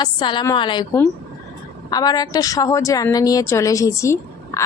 আসসালামু আলাইকুম। আবার একটা সহজ রান্না নিয়ে চলে এসেছি।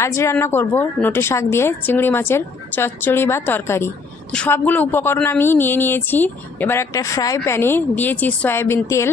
আজ রান্না করব নোটে শাক দিয়ে চিংড়ি মাছের চচ্চড়ি বা তরকারি। তো সবগুলো উপকরণ আমি নিয়ে নিয়েছি। এবার একটা ফ্রাই প্যানে দিয়েছি সয়াবিন তেল।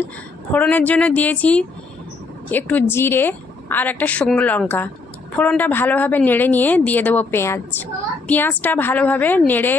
ফোড়নের জন্য দিয়েছি একটু জিরে আর একটা শুকনো লঙ্কা। ফোড়নটা ভালোভাবে নেড়ে নিয়ে দিয়ে দেবো পেঁয়াজ। পেঁয়াজটা ভালোভাবে নেড়ে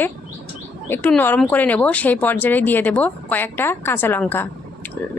একটু নরম করে নেব। সেই পর্যায়ে দিয়ে দেব কয়েকটা কাঁচা লঙ্কা।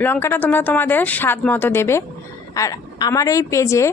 লঙ্কাটা তোমরা তোমাদের স্বাদ মতো দেবে। আর আমার এই পেজে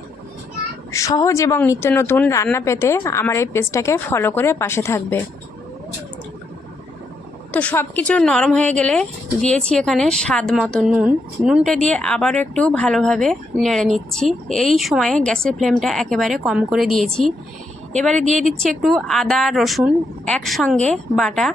সহজ এবং নিত্য নতুন রান্না পেতে আমার এই পেজটাকে ফলো করে পাশে থাকবে। তো সব কিছু নরম হয়ে গেলে দিয়েছি এখানে স্বাদ মতো নুন। নুনটা দিয়ে আবারও একটু ভালোভাবে নেড়ে নিচ্ছি। এই সময়ে গ্যাসের ফ্লেমটা একেবারে কম করে দিয়েছি। এবারে দিয়ে দিচ্ছি একটু আদা, রসুন, একসঙ্গে বাটা।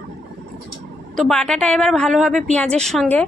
তো বাটাটা এবার ভালোভাবে পেঁয়াজের সঙ্গে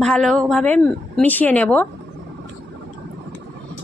ভালোভাবে মিশিয়ে নেব।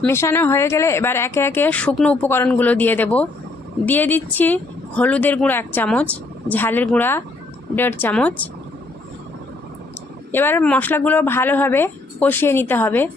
মেশানো হয়ে গেলে এবার একে একে শুকনো উপকরণগুলো দিয়ে দেব। দিয়ে দিচ্ছি হলুদের গুঁড়া এক চামচ, ঝালের গুঁড়া দেড় চামচ। এবার মশলাগুলো ভালোভাবে কষিয়ে নিতে হবে।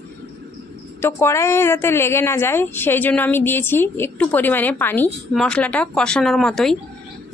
তো কড়াইয়ে যাতে লেগে না যায়, সেই জন্য আমি দিয়েছি একটু পরিমাণে পানি। মশলাটা কষানোর মতোই।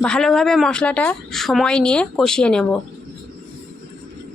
ভালোভাবে মশলাটা সময় নিয়ে কষিয়ে নেব।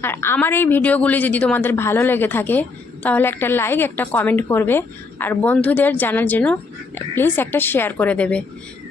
আর আমার এই ভিডিওগুলি যদি তোমাদের ভালো লেগে থাকে, তাহলে একটা লাইক একটা কমেন্ট করবে আর বন্ধুদের জানার জন্য প্লিজ একটা শেয়ার করে দেবে।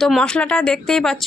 তো মশলাটা দেখতেই পাচ্ছ,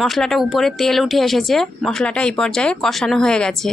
মশলাটা উপরে তেল উঠে এসেছে, মশলাটা এই পর্যায়ে কষানো হয়ে গেছে।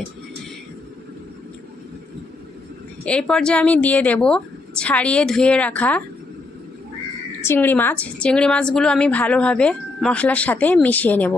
এই পর্যায়ে আমি দিয়ে দেব ছাড়িয়ে ধুয়ে রাখা চিংড়ি মাছ। চিংড়ি মাছগুলো আমি ভালোভাবে মশলার সাথে মিশিয়ে নেব।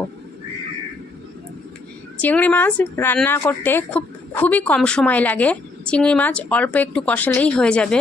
চিংড়ি মাছ রান্না করতে খুব, খুবই কম সময় লাগে। চিংড়ি মাছ অল্প একটু কষালেই হয়ে যাবে।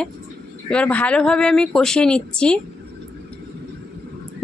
এবার ভালোভাবে আমি কষিয়ে নিচ্ছি।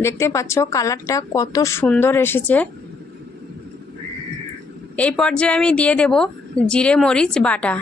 দেখতে পাচ্ছ কালারটা কত সুন্দর এসেছে। এই পর্যায়ে আমি দিয়ে দেব জিরে, মরিচ, বাটা।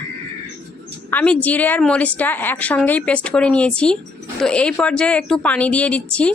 আমি জিরে আর মরিচটা একসঙ্গেই পেস্ট করে নিয়েছি। তো এই পর্যায়ে একটু পানি দিয়ে দিচ্ছি।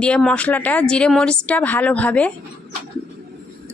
দিয়ে মশলাটা, জিরে, মরিচটা ভালোভাবে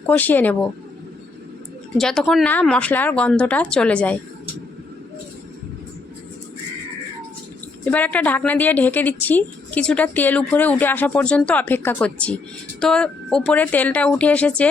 কষিয়ে নেব। যতক্ষণ না মশলার গন্ধটা চলে যায়। এবার একটা ঢাকনা দিয়ে ঢেকে দিচ্ছি। কিছুটা তেল উপরে উঠে আসা পর্যন্ত অপেক্ষা করছি। তো উপরে তেলটা উঠে এসেছে।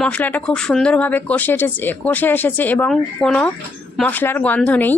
মশলাটা খুব সুন্দরভাবে কষে এসেছে কষে এসেছে এবং কোনো মশলার গন্ধ নেই।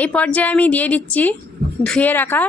এই পর্যায়ে আমি দিয়ে দিচ্ছি ধুয়ে রাখা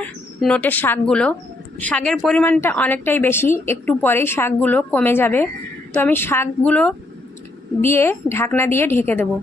নোটের শাকগুলো। শাকের পরিমাণটা অনেকটাই বেশি, একটু পরেই শাকগুলো কমে যাবে। তো আমি শাকগুলো দিয়ে ঢাকনা দিয়ে ঢেকে দেবো।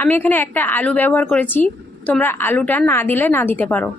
আমি এখানে একটা আলু ব্যবহার করেছি। তোমরা আলুটা না দিলে না দিতে পারো।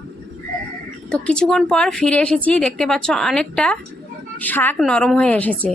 তো কিছুক্ষণ পর ফিরে এসেছি। দেখতে পাচ্ছ অনেকটা শাক নরম হয়ে এসেছে।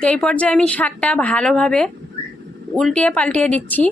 তো এই পর্যায়ে আমি শাকটা ভালোভাবে উল্টিয়ে পাল্টিয়ে দিচ্ছি।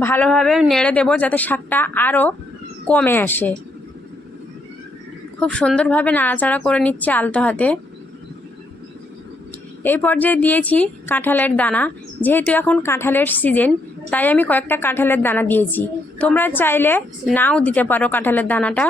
ভালোভাবে নেড়ে দেব যাতে শাকটা আরও কমে আসে। খুব সুন্দরভাবে নাড়াচাড়া করে নিচ্ছে আলতো হাতে। এই পর্যায়ে দিয়েছি কাঁঠালের দানা। যেহেতু এখন কাঁঠালের সিজন তাই আমি কয়েকটা কাঁঠালের দানা দিয়েছি। তোমরা চাইলে নাও দিতে পারো কাঁঠালের দানাটা।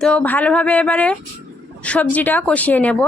তো ভালোভাবে এবারে সবজিটা কষিয়ে নেব।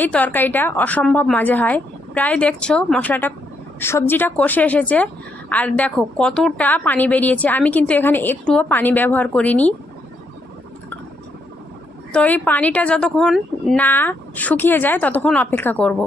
এই তরকারিটা অসম্ভব মজা হয়। প্রায় দেখছ মশলাটা, সবজিটা কষে এসেছে। আর দেখো কতটা পানি বেরিয়েছে। আমি কিন্তু এখানে একটুও পানি ব্যবহার করিনি। তো এই পানিটা যতক্ষণ না শুকিয়ে যায়, ততক্ষণ অপেক্ষা করব।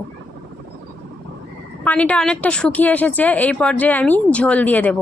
পানিটা অনেকটা শুকিয়ে এসেছে, এই পর্যায়ে আমি ঝোল দিয়ে দেব।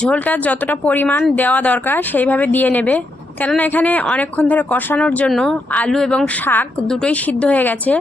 ঝোলটা যতটা পরিমাণ দেওয়া দরকার, সেইভাবে দিয়ে নেবে। কেননা এখানে অনেকক্ষণ ধরে কষানোর জন্য আলু এবং শাক দুটোই সিদ্ধ হয়ে গেছে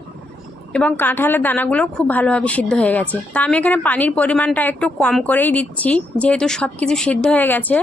এবং কাঁঠালের দানাগুলো খুব ভালোভাবে সিদ্ধ হয়ে গেছে। তা আমি এখানে পানির পরিমাণটা একটু কম করেই দিচ্ছি, যেহেতু সব কিছু সিদ্ধ হয়ে গেছে।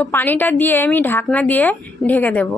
তো পানিটা দিয়ে আমি ঢাকনা দিয়ে ঢেকে দেব।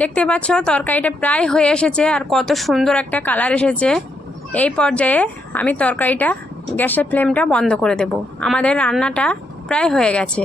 দেখতে পাচ্ছ, তরকারিটা প্রায় হয়ে এসেছে আর কত সুন্দর একটা কালার এসেছে। এই পর্যায়ে আমি তরকারিটা গ্যাসের ফ্লেমটা বন্ধ করে দেব। আমাদের রান্নাটা প্রায় হয়ে গেছে।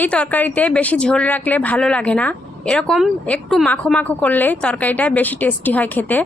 এই তরকারিতে বেশি ঝোল রাখলে ভালো লাগে না। এরকম একটু মাখো মাখো করলে তরকারিটা বেশি টেস্টি হয় খেতে।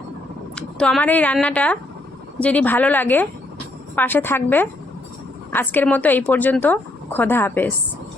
তো আমার এই রান্নাটা যদি ভালো লাগে পাশে থাকবে। আজকের মতো এই পর্যন্ত। খোদা হাফেজ।